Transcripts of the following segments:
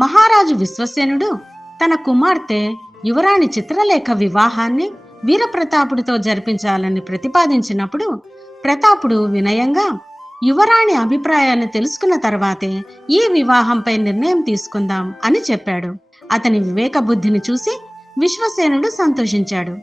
మహారాజు విశ్వసేనుడు తన కుమార్తె యువరాణి చిత్రలేఖ వివాహాన్ని వీరప్రతాపుడితో జరిపించాలని ప్రతిపాదించినప్పుడు ప్రతాపుడు వినయంగా యువరాణి అభిప్రాయాన్ని తెలుసుకున్న తర్వాతే ఈ వివాహంపై నిర్ణయం తీసుకుందాం అని చెప్పాడు. అతని వివేక బుద్ధిని చూసి విశ్వసేనుడు సంతోషించాడు.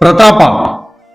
ప్రతాప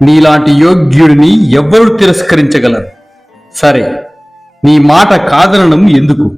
నీలాంటి యోగ్యుడిని ఎవ్వరూ తిరస్కరించగలరు. సరే నీ మాట కాదనడం ఎందుకు?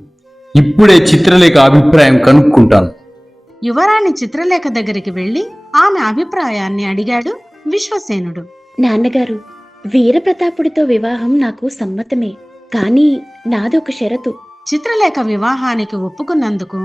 ఇప్పుడే చిత్రలేఖ అభిప్రాయం కనుక్కుంటాను. యువరాణి చిత్రలేఖ దగ్గరికి వెళ్ళి ఆమె అభిప్రాయాన్ని అడిగాడు విశ్వసేనుడు. నాన్నగారు వీరప్రతాపుడితో వివాహం నాకు సమ్మతమే కానీ నాదొక షరతు. చిత్రలేఖ వివాహానికి ఒప్పుకున్నందుకు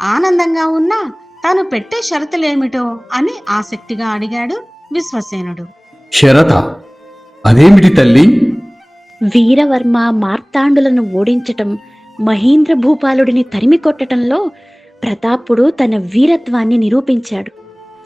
ఆనందంగా ఉన్నా తాను పెట్టే షరతులేమిటో అని ఆసక్తిగా అడిగాడు విశ్వసేనుడు. శరత అదేమిటి తల్లి? వీరవర్మ మార్తాండులను ఓడించటం మహేంద్ర భూపాలుడిని తరిమి కొట్టడంలో ప్రతాపుడు తన వీరత్వాన్ని నిరూపించాడు.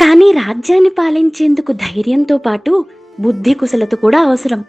కానీ రాజ్యాన్ని పాలించేందుకు ధైర్యంతో పాటు బుద్ధి కుశలత కూడా అవసరం.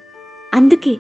అందుకే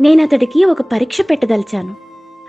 నేనతడికి ఒక పరీక్ష పెట్టదలిచాను.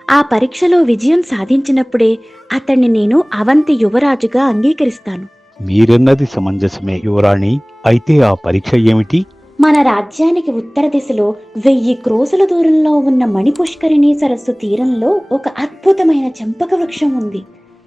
ఆ పరీక్షలో విజయం సాధించినప్పుడే అతన్ని నేను అవంతి యువరాజుగా అంగీకరిస్తాను. మీరన్నది సమంజసమే యువరాణి. అయితే ఆ పరీక్ష ఏమిటి? మన రాజ్యానికి ఉత్తర దిశలో వెయ్యి క్రోసుల దూరంలో ఉన్న మణిపుష్కరిణి సరస్సు తీరంలో ఒక అద్భుతమైన చంపక వృక్షం ఉంది.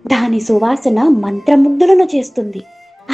దాని సువాసన మంత్రముగ్ధులను చేస్తుంది.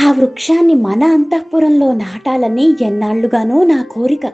ఆ వృక్షాన్ని మన అంతఃపురంలో నాటాలని ఎన్నాళ్ళుగానో నా కోరిక.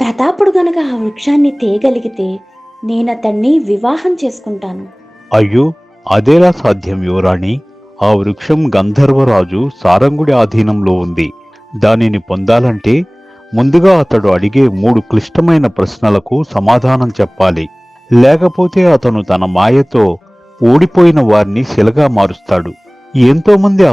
ప్రతాపుడు గనక ఆ వృక్షాన్ని తేగలిగితే నేనతన్ని వివాహం చేసుకుంటాను. అయ్యో అదేలా సాధ్యం యువరాణి. ఆ వృక్షం గంధర్వరాజు సారంగుడి ఆధీనంలో ఉంది. దానిని పొందాలంటే ముందుగా అతడు అడిగే మూడు క్లిష్టమైన ప్రశ్నలకు సమాధానం చెప్పాలి. లేకపోతే అతను తన మాయతో ఓడిపోయిన వారిని శిలగా మారుస్తాడు. ఎంతో మంది ఆ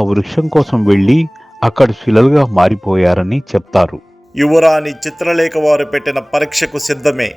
వృక్షం కోసం వెళ్ళి అక్కడ శిలలుగా మారిపోయారని చెప్తారు. యువరాణి చిత్రలేఖ వారు పెట్టిన పరీక్షకు సిద్ధమే.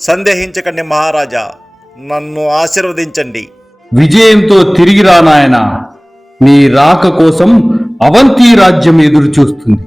సందేహించకండి మహారాజా నన్ను ఆశీర్వదించండి. విజయంతో తిరిగి రా నాయనా నీ రాక కోసం అవంతి రాజ్యం ఎదురు చూస్తుంది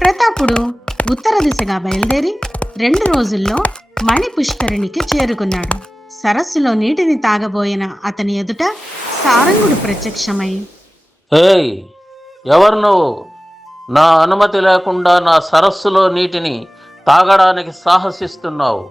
ప్రతాపుడు ఉత్తర దిశగా బయలుదేరి రెండు రోజుల్లో మణి పుష్కరిణికి చేరుకున్నాడు. సరస్సులో నీటిని తాగబోయిన అతని ఎదుట సారంగుడు ప్రత్యక్షమై ఏయ్ ఎవరు నువ్వు? నా అనుమతి లేకుండా నా సరస్సులో నీటిని తాగడానికి సాహసిస్తున్నావు.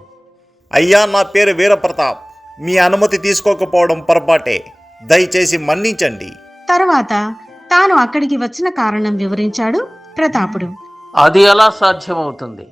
అయ్యా నా పేరు వీరప్రతాప్. మీ అనుమతి తీసుకోకపోవడం పొరపాటే. దయచేసి మన్నించండి. తరువాత తాను అక్కడికి వచ్చిన కారణం వివరించాడు ప్రతాపుడు. అది ఎలా సాధ్యమవుతుంది?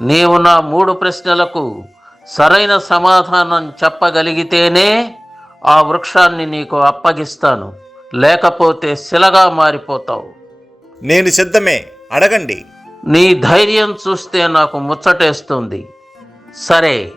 నీవు నా మూడు ప్రశ్నలకు సరైన సమాధానం చెప్పగలిగితేనే ఆ వృక్షాన్ని నీకు అప్పగిస్తాను. లేకపోతే శిలగా మారిపోతావు. నేను సిద్ధమే. అడగండి. నీ ధైర్యం చూస్తే నాకు ముచ్చటేస్తుంది. సరే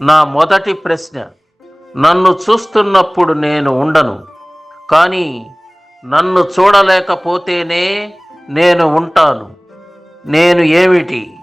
నా మొదటి ప్రశ్న. నన్ను చూస్తున్నప్పుడు నేను ఉండను. కానీ నన్ను చూడలేకపోతేనే నేను ఉంటాను. నేను ఏమిటి?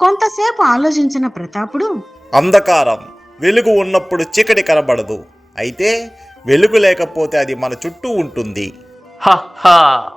కొంతసేపు ఆలోచించిన ప్రతాపుడు అంధకారం వెలుగు ఉన్నప్పుడు చీకటి కనబడదు. అయితే వెలుగు లేకపోతే అది మన చుట్టూ ఉంటుంది. హహా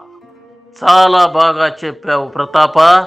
చాలా బాగా చెప్పావు ప్రతాప.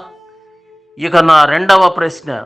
ఇక నా రెండవ ప్రశ్న.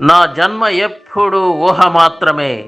నా జన్మ ఎప్పుడు ఊహ మాత్రమే.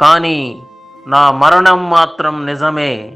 కానీ నా మరణం మాత్రం నిజమే.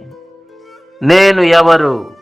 నేను ఎవరు?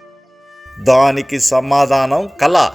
దానికి సమాధానం కళ.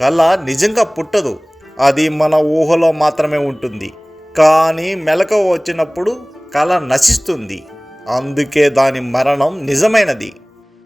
కళ నిజంగా పుట్టదు. అది మన ఊహలో మాత్రమే ఉంటుంది. కానీ మెలకువ వచ్చినప్పుడు కళ నశిస్తుంది. అందుకే దాని మరణం నిజమైనది.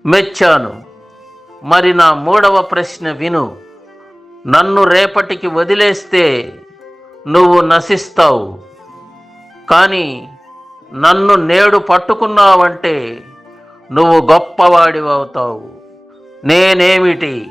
మెచ్చాను. మరి నా మూడవ ప్రశ్న విను. నన్ను రేపటికి వదిలేస్తే నువ్వు నశిస్తావు. కానీ నన్ను నేడు పట్టుకున్నావంటే నువ్వు గొప్పవాడివవుతావు. నేనేమిటి?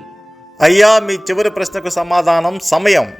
అయ్యా మీ చివరి ప్రశ్నకు సమాధానం సమయం.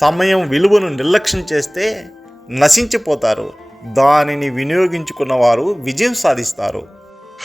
సమయం విలువను నిర్లక్ష్యం చేస్తే నశించిపోతారు. దానిని వినియోగించుకున్న వారు విజయం సాధిస్తారు.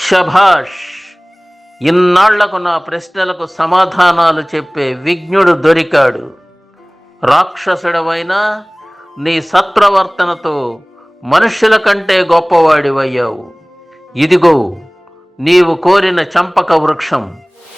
శభాష్ ఇన్నాళ్ళకు నా ప్రశ్నలకు సమాధానాలు చెప్పే విజ్ఞుడు దొరికాడు. రాక్షసుడవైనా నీ సత్ప్రవర్తనతో మనుష్యుల కంటే గొప్పవాడివయ్యావు. ఇదిగో నీవు కోరిన చంపక వృక్షం.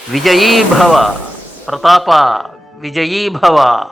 విజయీభవ ప్రతాప విజయీభవ.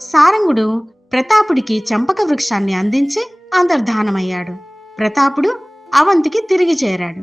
సారంగుడు ప్రతాపుడికి చంపక వృక్షాన్ని అందించి అంతర్ధానమయ్యాడు. ప్రతాపుడు అవంతికి తిరిగి చేరాడు.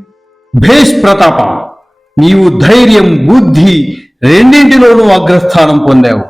భేష్ ప్రతాప నీవు ధైర్యం బుద్ధి రెండింటిలోనూ అగ్రస్థానం పొందావు.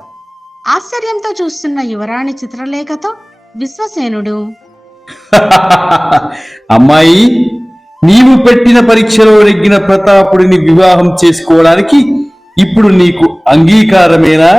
ఆశ్చర్యంతో చూస్తున్న యువరాణి చిత్రలేఖతో విశ్వసేనుడు అమ్మాయి నీవు పెట్టిన పరీక్షలో నెగ్గిన ప్రతాపుడిని వివాహం చేసుకోవడానికి ఇప్పుడు నీకు అంగీకారమేనా?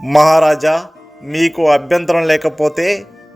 మహారాజా మీకు అభ్యంతరం లేకపోతే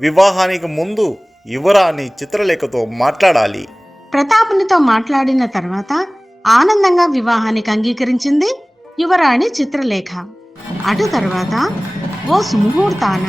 వివాహానికి ముందు యువరాణి చిత్రలేఖతో మాట్లాడాలి. ప్రతాపునితో మాట్లాడిన తర్వాత ఆనందంగా వివాహానికి అంగీకరించింది యువరాణి చిత్రలేఖ. అటు తర్వాత ఓ సుముహూర్తాన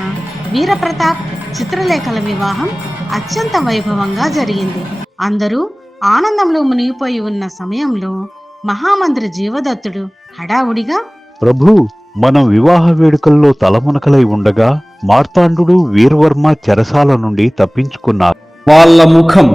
వీరప్రతాప్ చిత్రలేఖల వివాహం అత్యంత వైభవంగా జరిగింది. అందరూ ఆనందంలో మునిగిపోయి ఉన్న సమయంలో మహామంత్రి జీవదత్తుడు హడావుడిగా ప్రభు మనం వివాహ వేడుకల్లో తలమునకలై ఉండగా మార్తాండు వీరవర్మ చెరసాల నుండి తప్పించుకున్నారు. వాళ్ళ ముఖం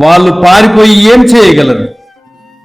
వాళ్ళు పారిపోయి ఏం చేయగలరు?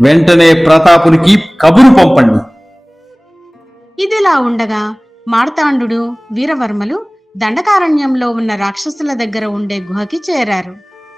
వెంటనే ప్రతాపునికి కబురు పంపండి. ఇదిలా ఉండగా మార్తాండు వీరవర్మలు దండకారణ్యంలో ఉన్న రాక్షసుల దగ్గర ఉండే గుహకి చేరారు.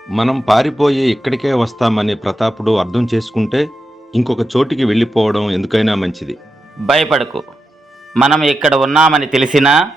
మనం పారిపోయి ఇక్కడికే వస్తామని ప్రతాపుడు అర్థం చేసుకుంటే ఇంకొక చోటికి వెళ్ళిపోవడం ఎందుకైనా మంచిది. భయపడకు. మనం ఇక్కడ ఉన్నామని తెలిసినా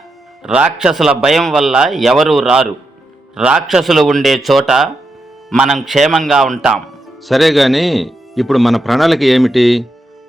రాక్షసుల భయం వల్ల ఎవరూ రారు. రాక్షసులు ఉండే చోట మనం క్షేమంగా ఉంటాం. సరే గాని ఇప్పుడు మన ప్రణాళిక ఏమిటి?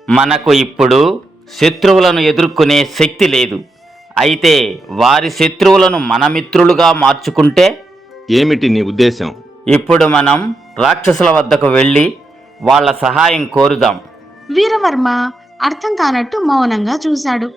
మనకు ఇప్పుడు శత్రువులను ఎదుర్కొనే శక్తి లేదు. అయితే వారి శత్రువులను మన మిత్రులుగా మార్చుకుంటే ఏమిటి నీ ఉద్దేశం? ఇప్పుడు మనం రాక్షసుల వద్దకు వెళ్ళి వాళ్ళ సహాయం కోరుదాం. వీరవర్మ అర్థం కానట్టు మౌనంగా చూశాడు.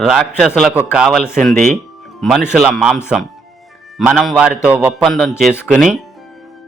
రాక్షసులకు కావలసింది మనుషుల మాంసం. మనం వారితో ఒప్పందం చేసుకుని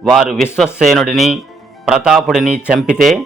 వారు విశ్వసేనుడిని ప్రతాపుడిని చంపితే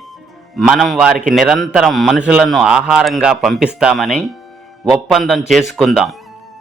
మనం వారికి నిరంతరం మనుషులను ఆహారంగా పంపిస్తామని ఒప్పందం చేసుకుందాం.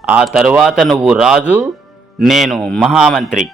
ఆ తరువాత నువ్వు రాజు నేను మహామంత్రి.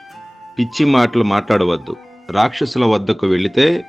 పిచ్చి మాటలు మాట్లాడవద్దు. రాక్షసుల వద్దకు వెళితే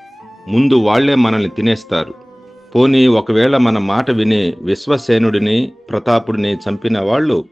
ముందు వాళ్ళే మనల్ని తినేస్తారు. పోనీ ఒకవేళ మన మాట విని విశ్వసేనుడిని ప్రతాపుడిని చంపిన వాళ్ళు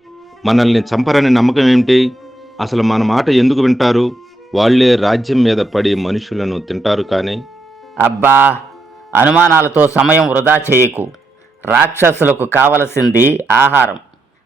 మనల్ని చంపరని నమ్మకం ఏమిటి? అసలు మన మాట ఎందుకు వింటారు? వాళ్ళే రాజ్యం మీద పడి మనుషులను తింటారు కానీ. అబ్బా అనుమానాలతో సమయం వృధా చేయకు. రాక్షసులకు కావలసింది ఆహారం.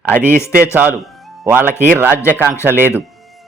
అది ఇస్తే చాలు. వాళ్ళకి రాజ్యకాంక్ష లేదు.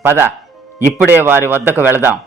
పద. ఇప్పుడే వారి వద్దకు వెళదాం.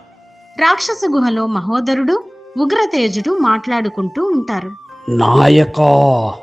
రాక్షస గుహలో మహోదరుడు ఉగ్రతేజుడు మాట్లాడుకుంటూ ఉంటారు. నాయకా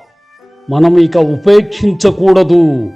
మనం ఇక ఉపేక్షించకూడదు.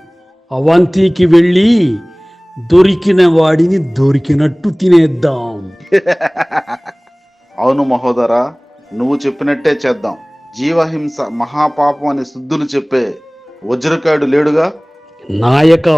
అవంతికి వెళ్ళి దొరికిన వాడిని దొరికినట్టు తినేద్దాం. అవును మహోదరా నువ్వు చెప్పినట్టే చేద్దాం. జీవహింస మహాపాపం అని శుద్ధులు చెప్పే వజ్రకాయుడు లేడుగా? నాయక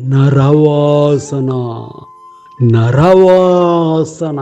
నరవాసన. నరవాసన.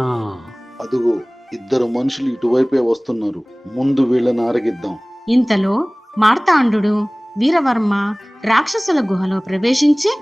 అదుగో ఇద్దరు మనుషులు ఇటువైపే వస్తున్నారు. ముందు వీళ్ళని ఆరగిద్దాం. ఇంతలో మార్తాండు వీరవర్మ రాక్షసుల గుహలో ప్రవేశించి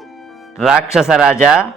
రాక్షసరాజా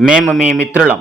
మేము మీ మిత్రులం.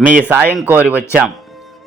మీ సాయం కోరి వచ్చాం.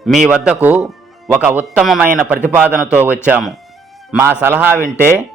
మీ వద్దకు ఒక ఉత్తమమైన ప్రతిపాదనతో వచ్చాము. మా సలహా వింటే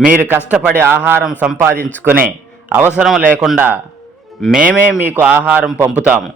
మీరు కష్టపడి ఆహారం సంపాదించుకునే అవసరం లేకుండా మేమే మీకు ఆహారం పంపుతాము.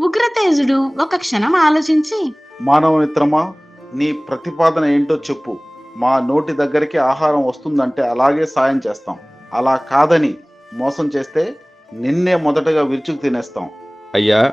ఉగ్రతేజుడు ఒక క్షణం ఆలోచించి మానవ మిత్రమా నీ ప్రతిపాదన ఏంటో చెప్పు. మా నోటి దగ్గరికి ఆహారం వస్తుందంటే అలాగే సాయం చేస్తాం. అలా కాదని మోసం చేస్తే నిన్నే మొదటగా విరుచుకు తినేస్తాం. అయ్యా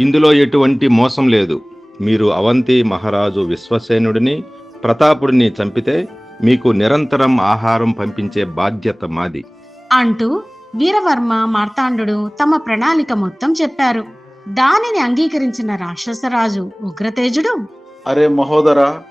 ఇందులో ఎటువంటి మోసం లేదు. మీరు అవంతి మహారాజు విశ్వసేనుడిని ప్రతాపుడిని చంపితే మీకు నిరంతరం ఆహారం పంపించే బాధ్యత మాది. అంటూ వీరవర్మ మార్తాండు తమ ప్రణాళిక మొత్తం చెప్పారు. దానిని అంగీకరించిన రాక్షసరాజు ఉగ్రతేజుడు? అరే మహోదరా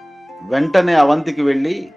వెంటనే అవంతికి వెళ్ళి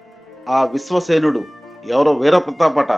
ఆ విశ్వసేనుడు ఎవరో వీరప్రతాపట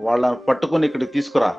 వాళ్ళని పట్టుకుని ఇక్కడికి తీసుకురా.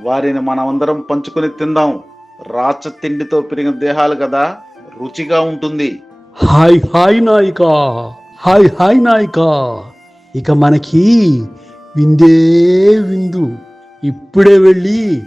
వారిని మనమందరం పంచుకుని తిందాం. రాచ తిండితో పెరిగిన దేహాలు కదా రుచిగా ఉంటుంది. హాయ్ హాయ్ నాయిక హాయ్ హాయ్ నాయిక. ఇక మనకి విందే విందు. ఇప్పుడే వెళ్ళి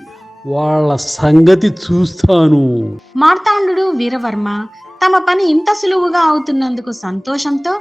వాళ్ళ సంగతి చూస్తాను. మార్తాండు వీరవర్మ తమ పని ఇంత సులువుగా అవుతున్నందుకు సంతోషంతో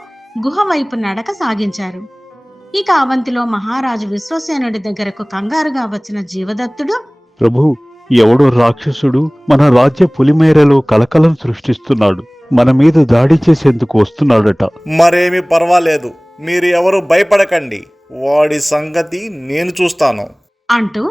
గుహ వైపు నడక సాగించారు. ఇక అవంతిలో మహారాజు విశ్వసేనుడి దగ్గరకు కంగారుగా వచ్చిన జీవదత్తుడు ప్రభు ఎవడో రాక్షసుడు మన రాజ్య పులిమేరలో కలకలం సృష్టిస్తున్నాడు. మన మీద దాడి చేసేందుకు వస్తున్నాడట. మరేమి పర్వాలేదు. మీరు ఎవరు భయపడకండి. వాడి సంగతి నేను చూస్తాను. అంటూ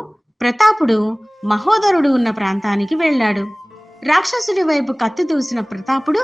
ప్రతాపుడు మహోదరుడు ఉన్న ప్రాంతానికి వెళ్ళాడు. రాక్షసుడి వైపు కత్తి దూసిన ప్రతాపుడు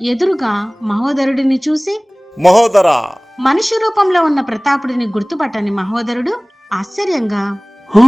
ఎదురుగా మహోదరుడిని చూసి మహోదరా! మనిషి రూపంలో ఉన్న ప్రతాపుడిని గుర్తుపట్టని మహోదరుడు ఆశ్చర్యంగా "హా?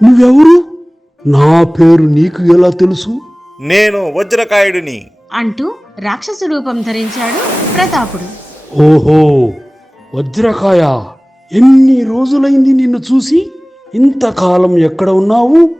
నువ్వెవరు? నా పేరు నీకు ఎలా తెలుసు? నేను వజ్రకాయుడిని. అంటూ రాక్షసు రూపం ధరించాడు ప్రతాపుడు. ఓహో వజ్రకాయ! ఎన్ని రోజులైంది నిన్ను చూసి? ఇంతకాలం ఎక్కడ ఉన్నావు?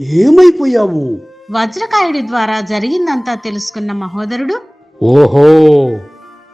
ఏమైపోయావు? వజ్రకాయుడి ద్వారా జరిగిందంతా తెలుసుకున్న మహోదరుడు? ఓహో!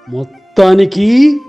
మొత్తానికి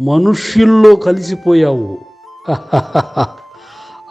మనుష్యుల్లో కలిసిపోయావు.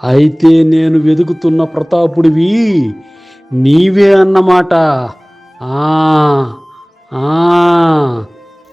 అయితే నేను వెతుకుతున్న ప్రతాపుడివి నీవే అన్నమాట. ఆ ఆ.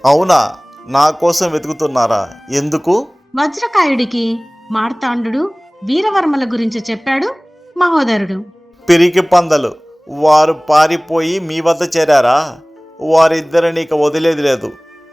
అవునా? నా కోసం వెతుకుతున్నారా? ఎందుకు? వజ్రకాయుడికి మార్తాండు వీరవర్మల గురించి చెప్పాడు మహోదరుడు. పిరికి పందలు వారు పారిపోయి మీ వద్ద చేరారా? వారిద్దరిని ఇక వదిలేది లేదు.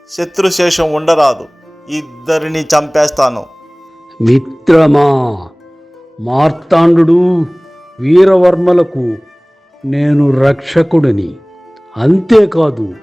శత్రుశేషం ఉండరాదు. ఇద్దరిని చంపేస్తాను. మిత్రమా మార్తాండు వీరవర్మలకు నేను రక్షకుడిని. అంతేకాదు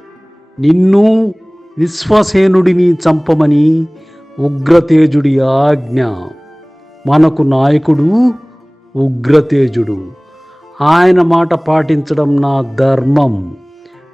నిన్ను విశ్వసేనుడిని చంపమని ఉగ్రతేజుడి ఆజ్ఞ. మనకు నాయకుడు ఉగ్రతేజుడు. ఆయన మాట పాటించడం నా ధర్మం.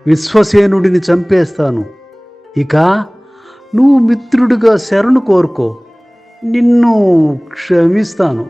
విశ్వసేనుడిని చంపేస్తాను. ఇక నువ్వు మిత్రుడిగా శరణు కోరుకో. నిన్ను క్షమిస్తాను.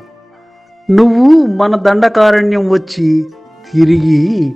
నువ్వు మన దండకారణ్యం వచ్చి తిరిగి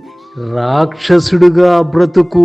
రాక్షసుడిగా బ్రతుకు.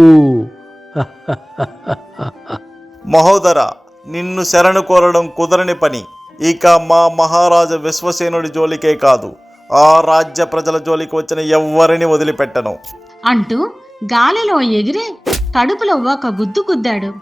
మహోదర నిన్ను శరణు కోరడం కుదరని పని. ఇక మా మహారాజు విశ్వసేనుడి జోలికే కాదు ఆ రాజ్య ప్రజల జోలికి వచ్చిన ఎవ్వరిని వదిలిపెట్టను. అంటూ గాలిలో ఎగిరి కడుపులో ఒక గుద్దు గుద్దాడు.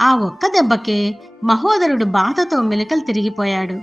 ఆ ఒక్క దెబ్బకే మహోదరుడు బాధతో మెలికలు తిరిగిపోయాడు.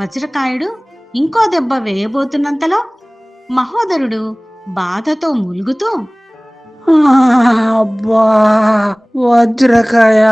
వజ్రకాయుడు ఇంకో దెబ్బ వేయబోతున్నంతలో మహోదరుడు బాధతో మూలుగుతూ అబ్బా వజ్రకాయ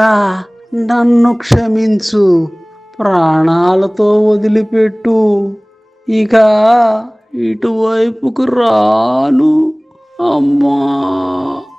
నన్ను క్షమించు. ప్రాణాలతో వదిలిపెట్టు. ఇక ఇటువైపుకు రాను అమ్మా.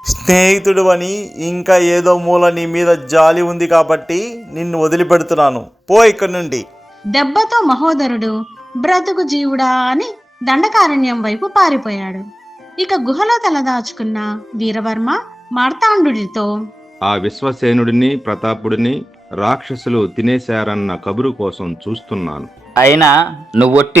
స్నేహితుడు అని ఇంకా ఏదో మూల నీ మీద జాలి ఉంది కాబట్టి నిన్ను వదిలిపెడుతున్నాను. పో ఇక్కడి నుండి. దెబ్బతో మహోదరుడు బ్రతుకు జీవుడా అని దండకారణ్యం వైపు పారిపోయాడు. ఇక గుహలో తలదాచుకున్న వీరవర్మ మార్తాండుడితో ఆ విశ్వసేనుడిని ప్రతాపుడిని రాక్షసులు తినేశారన్న కబురు కోసం చూస్తున్నాను. అయినా నువ్వొట్టి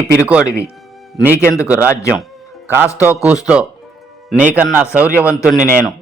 పిరికోడివి. నీకెందుకు రాజ్యం? కాస్తో కూస్తో నీకన్నా శౌర్యవంతుణ్ణి నేను.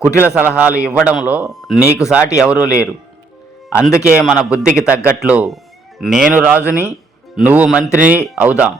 కుటిల సలహాలు ఇవ్వడంలో నీకు సాటి ఎవరూ లేరు. అందుకే మన బుద్ధికి తగ్గట్లు నేను రాజుని నువ్వు మంత్రిని అవుదాం.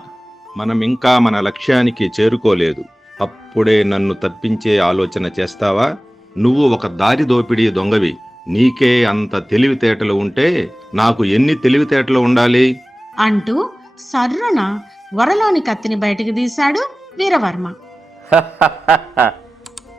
మనం ఇంకా మన లక్ష్యానికి చేరుకోలేదు. అప్పుడే నన్ను తప్పించే ఆలోచన చేస్తావా? నువ్వు ఒక దారి దోపిడీ దొంగవి. నీకే అంత తెలివితేటలు ఉంటే నాకు ఎన్ని తెలివితేటలు ఉండాలి? అంటూ సర్రున వరలోని కత్తిని బయటికి తీశాడు వీరవర్మ.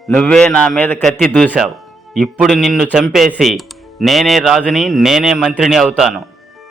నువ్వే నా మీద కత్తి దూశావు. ఇప్పుడు నిన్ను చంపేసి నేనే రాజుని నేనే మంత్రిని అవుతాను.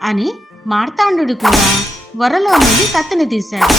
అని మార్తాండు కూడా వరలో నుండి కత్తిని తీశాడు.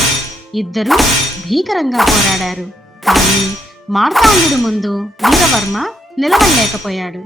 ఇద్దరూ భీకరంగా పోరాడారు. కానీ మార్తాండు ముందు వీరవర్మ నిలవలేకపోయాడు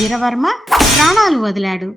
వీరవర్మ ప్రాణాలు వదిలాడు.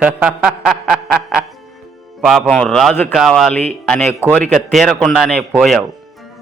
పాపం రాజు కావాలి అనే కోరిక తీరకుండానే పోయావు.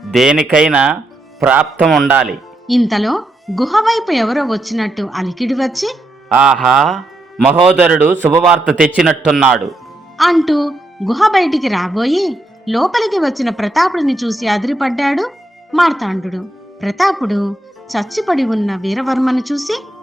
దేనికైనా ప్రాప్తం ఉండాలి. ఇంతలో గుహ వైపు ఎవరో వచ్చినట్టు అలికిడి వచ్చి ఆహా మహోదరుడు శుభవార్త తెచ్చినట్టున్నాడు. అంటూ గుహ బయటికి రాబోయి లోపలికి వచ్చిన ప్రతాపుడిని చూసి అదిరిపడ్డాడు మార్తాండు. ప్రతాపుడు చచ్చిపడి ఉన్న వీరవర్మను చూసి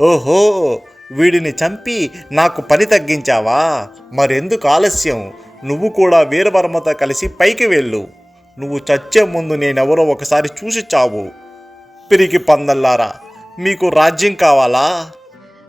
ఓహో వీడిని చంపి నాకు పని తగ్గించావా? మరెందుకు ఆలస్యం? నువ్వు కూడా వీరవర్మతో కలిసి పైకి వెళ్ళు. నువ్వు చచ్చే ముందు నేనెవరో ఒకసారి చూసి చావు. పిరికి పందల్లారా మీకు రాజ్యం కావాలా?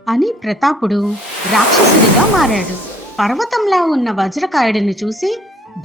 అని ప్రతాపుడు రాక్షసుడిగా మారాడు. పర్వతంలా ఉన్న వజ్రకాయుడిని చూసి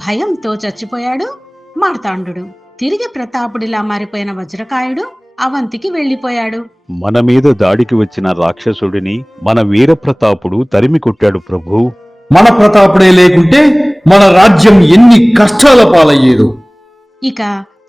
భయంతో చచ్చిపోయాడు మార్తాండు తిరిగి ప్రతాపుడిలా మారిపోయిన వజ్రకాయుడు అవంతికి వెళ్ళిపోయాడు మన మీద దాడికి వచ్చిన రాక్షసుడిని మన వీరప్రతాపుడు తరిమి కొట్టాడు ప్రభు. మన ప్రతాపుడే లేకుంటే మన రాజ్యం ఎన్ని కష్టాల పాలయ్యేదో. ఇక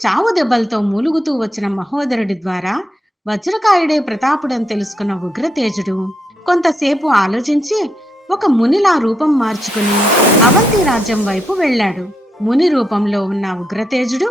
చావు దెబ్బలతో మూలుగుతూ వచ్చిన మహోదరుడి ద్వారా వజ్రకాయుడే ప్రతాపుడని తెలుసుకున్న ఉగ్రతేజుడు కొంతసేపు ఆలోచించి ఒక మునిలా రూపం మార్చుకుని అవంతి రాజ్యం వైపు వెళ్ళాడు. ముని రూపంలో ఉన్న ఉగ్రతేజుడు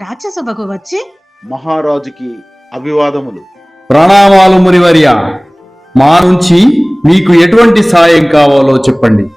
రాజ్యసభకు వచ్చి మహారాజుకి అభివాదములు. ప్రణామాలు మునివర్య మా నుంచి మీకు ఎటువంటి సాయం కావాలో చెప్పండి.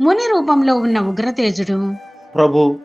ముని రూపంలో ఉన్న ఉగ్రతేజుడు ప్రభు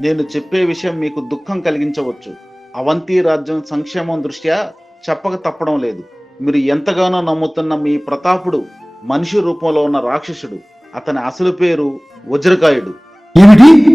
నేను చెప్పే విషయం మీకు దుఃఖం కలిగించవచ్చు. అవంతి రాజ్యం సంక్షేమం దృష్ట్యా చెప్పక తప్పడం లేదు. మీరు ఎంతగానో నమ్ముతున్న మీ ప్రతాపుడు మనిషి రూపంలో ఉన్న రాక్షసుడు. అతని అసలు పేరు వజ్రకాయుడు. ఏమిటి?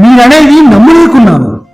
మీరనేది నమ్మలేకున్నాను.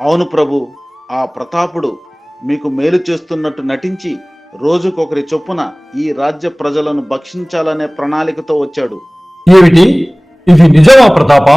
అవును ప్రభు ఆ ప్రతాపుడు మీకు మేలు చేస్తున్నట్టు నటించి రోజుకొకరి చొప్పున ఈ రాజ్య ప్రజలను భక్షించాలనే ప్రణాళికతో వచ్చాడు. ఏమిటి? ఇది నిజమా ప్రతాప?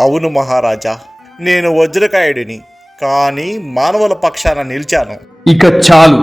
అవును మహారాజా నేను వజ్రకాయుడిని కానీ మానవుల పక్షాన నిలిచాను. ఇక చాలు.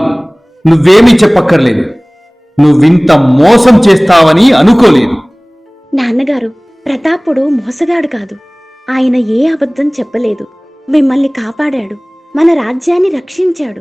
నువ్వేమీ చెప్పక్కర్లేదు. నువ్వింత మోసం చేస్తావని అనుకోలేదు. నాన్నగారు ప్రతాపుడు మోసగాడు కాదు. ఆయన ఏ అబద్ధం చెప్పలేదు. మిమ్మల్ని కాపాడాడు. మన రాజ్యాన్ని రక్షించాడు.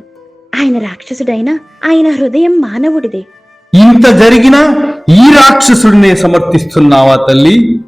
ఆయన రాక్షసుడైనా ఆయన హృదయం మానవుడిదే. ఇంత జరిగినా ఈ రాక్షసుడినే సమర్థిస్తున్నావా తల్లి?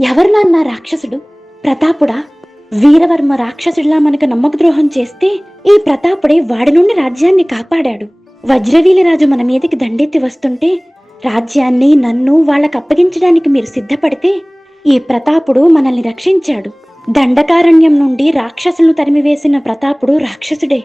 ఎవరు నాన్న రాక్షసుడు? ప్రతాపుడా? వీరవర్మ రాక్షసుడిలా మనకు నమ్మకద్రోహం చేస్తే ఈ ప్రతాపుడే వాడి నుండి రాజ్యాన్ని కాపాడాడు. వజ్రవీలరాజు మన మీదకి దండెత్తి వస్తుంటే రాజ్యాన్ని నన్ను వాళ్ళకు అప్పగించడానికి మీరు సిద్ధపడితే ఈ ప్రతాపుడు మనల్ని రక్షించాడు. దండకారణ్యం నుండి రాక్షసులను తరిమివేసిన ప్రతాపుడు రాక్షసుడే.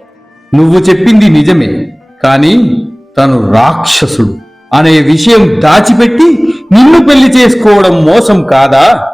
నువ్వు చెప్పింది నిజమే కానీ తను రాక్షసుడు అనే విషయం దాచిపెట్టి నిన్ను పెళ్ళి చేసుకోవడం మోసం కాదా?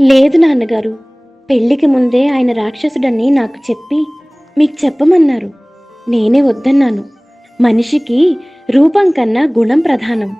లేదు నాన్నగారు పెళ్ళికి ముందే ఆయన రాక్షసుడని నాకు చెప్పి మీకు చెప్పమన్నారు. నేనే వద్దన్నాను. మనిషికి రూపం కన్నా గుణం ప్రధానం.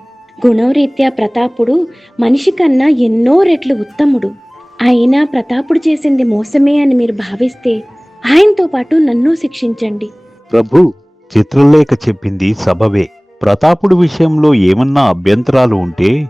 గుణం రీత్యా ప్రతాపుడు మనిషి కన్నా ఎన్నో రెట్లు ఉత్తముడు. అయినా ప్రతాపుడు చేసింది మోసమే అని మీరు భావిస్తే ఆయనతో పాటు నన్ను శిక్షించండి. ప్రభు చిత్రలేఖ చెప్పింది సబవే ప్రతాపుడు విషయంలో ఏమన్నా అభ్యంతరాలు ఉంటే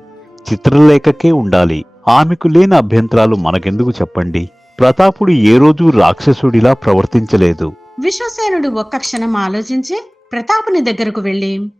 చిత్రలేఖకే ఉండాలి. ఆమెకు లేని అభ్యంతరాలు మనకెందుకు చెప్పండి? ప్రతాపుడు ఏ రోజు రాక్షసుడిలా ప్రవర్తించలేదు. విశ్వసేనుడు ఒక్క క్షణం ఆలోచించి ప్రతాపుని దగ్గరకు వెళ్ళి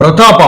ప్రతాప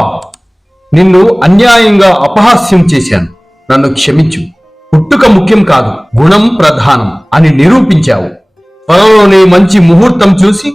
నిన్ను అన్యాయంగా అపహాస్యం చేశాను. నన్ను క్షమించు. పుట్టుక ముఖ్యం కాదు. గుణం ప్రధానం అని నిరూపించావు. త్వరలోనే మంచి ముహూర్తం చూసి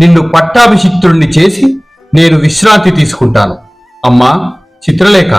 నిన్ను పట్టాభిషిక్తుడిని చేసి నేను విశ్రాంతి తీసుకుంటాను. అమ్మా చిత్రలేఖ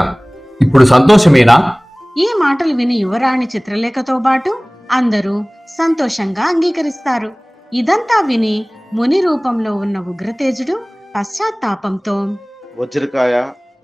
ఇప్పుడు సంతోషమేనా? ఈ మాటలు విని యువరాణి చిత్రలేఖతో పాటు అందరూ సంతోషంగా అంగీకరిస్తారు. ఇదంతా విని ముని రూపంలో ఉన్న ఉగ్రతేజుడు పశ్చాత్తాపంతో వజ్రకాయ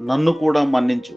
నన్ను కూడా మన్నించు.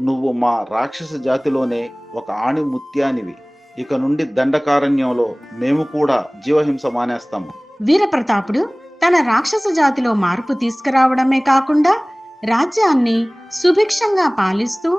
నువ్వు మా రాక్షస జాతిలోనే ఒక ఆణి ముత్యానివి ఇక నుండి దండకారణ్యంలో మేము కూడా జీవహింస మానేస్తాము. వీరప్రతాపుడు తన రాక్షస జాతిలో మార్పు తీసుకురావడమే కాకుండా రాజ్యాన్ని సుభిక్షంగా పాలిస్తూ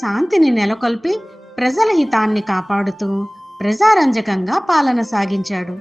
శాంతిని నెలకొల్పి ప్రజల హితాన్ని కాపాడుతూ ప్రజారంజకంగా పాలన సాగించాడు.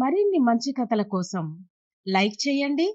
మరిన్ని మంచి కథల కోసం లైక్ చేయండి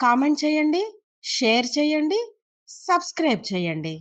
కామెంట్ చేయండి షేర్ చేయండి సబ్స్క్రైబ్ చేయండి.